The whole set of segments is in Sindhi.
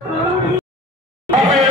Oh.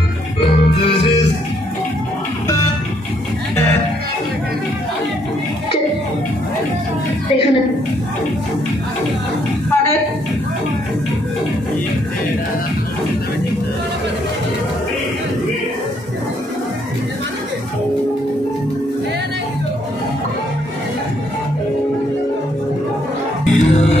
you.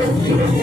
Thank you.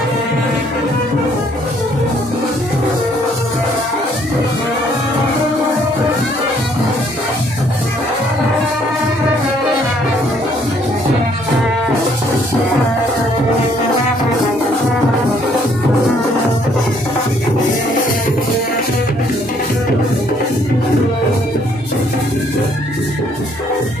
I'm just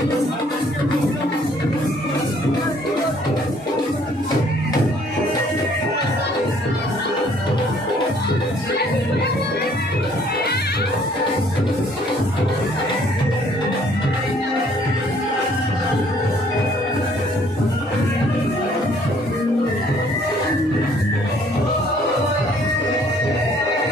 here, I'm